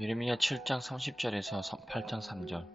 예레미야 7장 30절에서 8장 3절.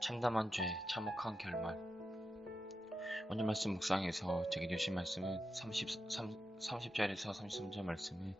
참담한 죄, 참혹한 결말. 오늘 말씀 묵상에서 제게 주신 말씀은 33, 30절에서 33절 말씀에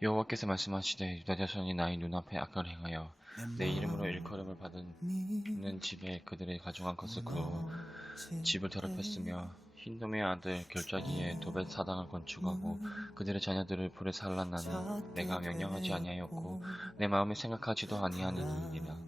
여호와께서 말씀하시되 유다 자손이 나의 눈앞에 악을 행하여 내 이름으로 일컬음을 받는 집에 그들의 가져간 것을 그로 집을 더럽혔으며 흰돔의 아들 결자기에 도벳 사당을 건축하고 그들의 자녀들을 불에 살라나니 내가 명령하지 아니하였고 내 마음에 생각하지도 아니하는 일이라.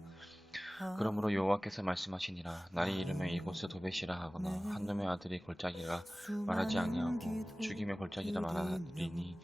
그러므로 여호와께서 말씀하시니라. 날이 이르면 이곳을 도벳이라 하거나 한 놈의 아들이 골짜기라 말하지 아니하고 죽임의 골짜기라 말하리니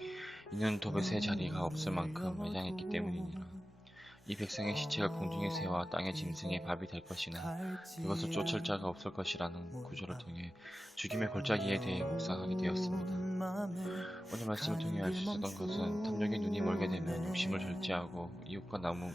이는 도벳의 자리가 없을 만큼 매장했기 때문이니라 이 백성의 시체가 공중의 새와 땅의 짐승의 밥이 될 것이나 그것을 쫓을 자가 없을 것이라는 구조를 통해 죽임의 골짜기에 대해 묵상하게 되었습니다. 오늘 말씀을 통해 알 수 있었던 것은 탐욕의 눈이 멀게 되면 욕심을 절제하고 이웃과 나무,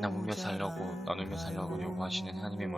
나누며 살려고 나누며 살려고 요구하시는 하나님의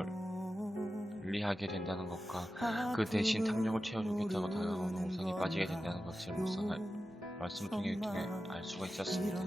멀리하게 된다는 것과 그 대신 탐욕을 채워주겠다고 다가오는 우상에 빠지게 된다는 것을 묵상할 말씀을 통해, 통해 알 수가 있었습니다.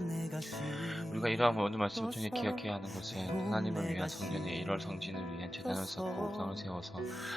우리가 이러한 오늘 말씀을 통해 기억해야 하는 것은 하나님을 위한 성전의 1월 성진을 위한 재단을 쌓고 우상을 세워서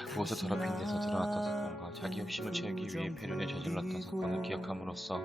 그곳을 더럽힌 데서 드러났던 사건과 자기 욕심을 채우기 위해 배륜에 저질렀던 사건을 기억함으로써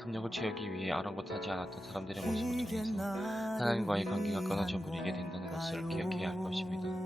탐욕을 채우기 위해 아랑곳하지 않았던 사람들의 모습을 통해서 하나님과의 관계가 끊어져 버리게 된다는 것을 기억해야 할 것입니다.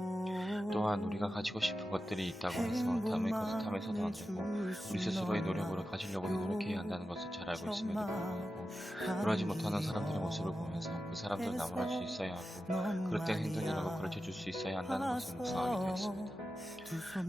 또한 우리가 가지고 싶은 것들이 있다고 해서 탐의 것을 탐해서도 안 되고 우리 스스로의 노력으로 가지려고 노력해야 한다는 것을 잘 알고 있음에도 불구하고 그러지 못하는 사람들의 모습을 보면서 그 사람들을 나무랄 수 있어야 하고 그럴 땐 행동이라고 가르쳐 줄 수 있어야 한다는 것을 묵상하게 되었습니다.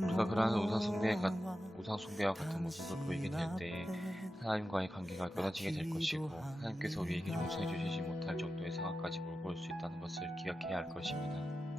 우리가 그러한 우상숭배가, 우상숭배와 같은 모습을 보이게 될 때에 하나님과의 관계가 끊어지게 될 것이고 하나님께서 우리에게 용서해 주시지 못할 정도의 상황까지 몰고 올 수 있다는 것을 기억해야 할 것입니다.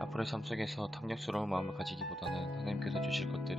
앞으로의 삶 속에서 탐욕스러운 마음을 가지기보다는 하나님께서 주실 것들을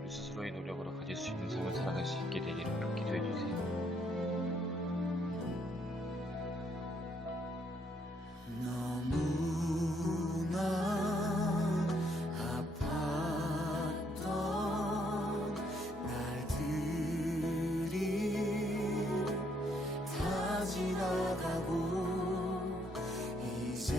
우리 스스로의 노력으로 가질 수 있는 삶을 살아갈 수 있게 되기를